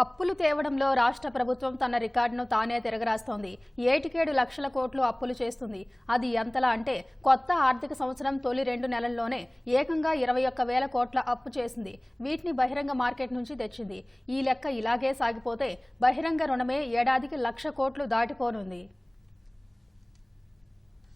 అప్పులు తేవడంలో రాష్ట్ర ప్రభుత్వం తన రికార్డును తానే తిరగరాస్తోంది. ఏటికేడు లక్షల కోట్లు అప్పులు చేస్తుంది. అది ఎంతలా అంటే కొత్త ఆర్థిక సంవత్సరం తొలి రెండు నెలల్లోనే ఏకంగా ఇరవై ఒక్క వేల కోట్ల అప్పు చేసింది. వీటిని బహిరంగ మార్కెట్ నుంచి తెచ్చింది. ఈ లెక్క ఇలాగే సాగిపోతే బహిరంగ రుణమే ఏడాదికి లక్ష కోట్లు దాటిపోనుంది.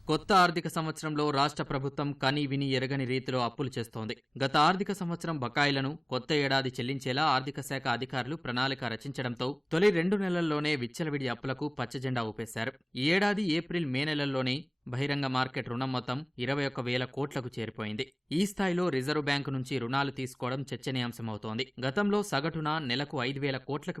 కొత్త ఆర్థిక సంవత్సరంలో రాష్ట్ర ప్రభుత్వం కని విని ఎరగని రీతిలో అప్పులు చేస్తోంది. గత ఆర్థిక సంవత్సరం బకాయిలను కొత్త ఏడాది చెల్లించేలా ఆర్థిక శాఖ అధికారులు ప్రణాళిక రచించడంతో తొలి రెండు నెలల్లోనే విచ్చలవిడి అప్పులకు పచ్చజెండా ఊపేశారు. ఈ ఏడాది ఏప్రిల్ మే నెలల్లోనే బహిరంగ మార్కెట్ రుణం మొత్తం ఇరవై ఒక్క వేల కోట్లకు చేరిపోయింది. ఈ స్థాయిలో రిజర్వ్ బ్యాంకు నుంచి రుణాలు తీసుకోవడం చర్చనీయాంశమవుతోంది. గతంలో సగటున నెలకు ఐదు వేల కోట్లకు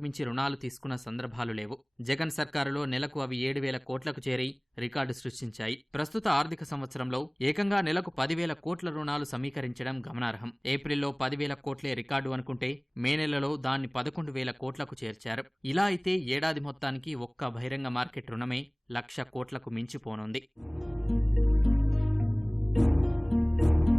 మించి రుణాలు తీసుకున్న సందర్భాలు లేవు. జగన్ సర్కారులో నెలకు అవి ఏడు వేల కోట్లకు చేరి రికార్డు సృష్టించాయి. ప్రస్తుత ఆర్థిక సంవత్సరంలో ఏకంగా నెలకు పదివేల కోట్ల రుణాలు సమీకరించడం గమనార్హం. ఏప్రిల్లో పదివేల కోట్లే రికార్డు అనుకుంటే మే నెలలో దాన్ని పదకొండు వేల కోట్లకు చేర్చారు. ఇలా అయితే ఏడాది మొత్తానికి ఒక్క బహిరంగ మార్కెట్ రుణమే లక్ష కోట్లకు మించిపోనుంది.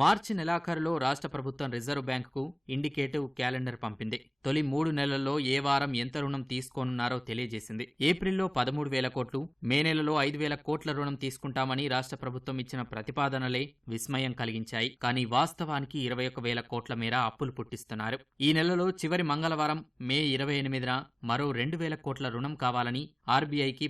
మార్చి నెలాఖరులో రాష్ట్ర ప్రభుత్వం రిజర్వ్ బ్యాంకుకు ఇండికేటివ్ క్యాలెండర్ పంపింది. తొలి మూడు నెలల్లో ఏ వారం ఎంత రుణం తీసుకోనున్నారో తెలియజేసింది. ఏప్రిల్లో పదమూడు వేల కోట్లు మే నెలలో ఐదు వేల కోట్ల రుణం తీసుకుంటామని రాష్ట్ర ప్రభుత్వం ఇచ్చిన ప్రతిపాదనలే విస్మయం కలిగించాయి. కానీ వాస్తవానికి ఇరవై ఒక వేల కోట్ల మేర అప్పులు పుట్టిస్తున్నారు. ఈ నెలలో చివరి మంగళవారం మే ఇరవై ఎనిమిదిన మరో రెండు వేల కోట్ల రుణం కావాలని ఆర్బీఐకి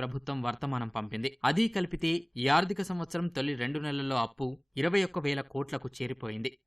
ప్రభుత్వం వర్తమానం పంపింది. అదీ కలిపితే ఈ ఆర్థిక సంవత్సరం తొలి రెండు నెలల్లో అప్పు ఇరవై ఒక్క వేల కోట్లకు చేరిపోయింది.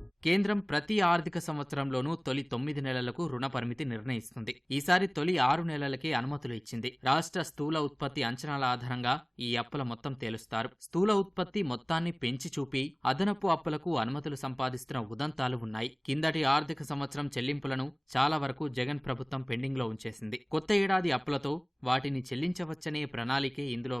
కేంద్రం ప్రతి ఆర్థిక సంవత్సరంలోనూ తొలి తొమ్మిది నెలలకు రుణ పరిమితి నిర్ణయిస్తుంది. ఈసారి తొలి ఆరు నెలలకే అనుమతులు ఇచ్చింది. రాష్ట్ర స్థూల ఉత్పత్తి అంచనాల ఆధారంగా ఈ అప్పుల మొత్తం తేలుస్తారు. స్థూల ఉత్పత్తి మొత్తాన్ని పెంచి చూపి అదనపు అప్పులకు అనుమతులు సంపాదిస్తున్న ఉదంతాలు ఉన్నాయి. కిందటి ఆర్థిక సంవత్సరం చెల్లింపులను చాలా వరకు జగన్ ప్రభుత్వం పెండింగ్లో ఉంచేసింది. కొత్త ఏడాది అప్పులతో వాటిని చెల్లించవచ్చనే ప్రణాళికే ఇందులో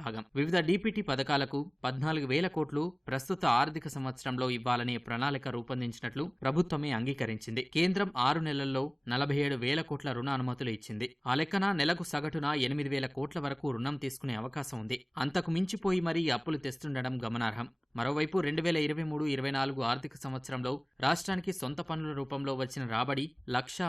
భాగం. వివిధ డీపీటీ పథకాలకు పద్నాలుగు వేల కోట్లు ప్రస్తుత ఆర్థిక సంవత్సరంలో ఇవ్వాలనే ప్రణాళిక రూపొందించిన రూపొందించినట్లు ప్రభుత్వమే అంగీకరించింది. కేంద్రం ఆరు నెలల్లో నలభై ఏడు వేల కోట్ల రుణ అనుమతులు ఇచ్చింది. ఆ లెక్కన నెలకు సగటున ఎనిమిది వేల కోట్ల వరకు రుణం తీసుకునే అవకాశం ఉంది. అంతకు మించిపోయి మరీ అప్పులు తెస్తుండడం గమనార్హం. మరోవైపు రెండు వేల ఇరవై మూడు ఇరవై నాలుగు ఆర్థిక సంవత్సరంలో రాష్ట్రానికి సొంత పన్నుల రూపంలో వచ్చిన రాబడి లక్షా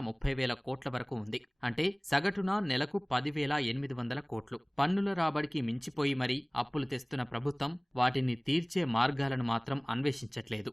ముప్పై వేల కోట్ల వరకు ఉంది. అంటే సగటున నెలకు పదివేల ఎనిమిది వందల కోట్లు. పన్నుల రాబడికి మించిపోయి మరీ అప్పులు తెస్తున్న ప్రభుత్వం వాటిని తీర్చే మార్గాలను మాత్రం అన్వేషించట్లేదు.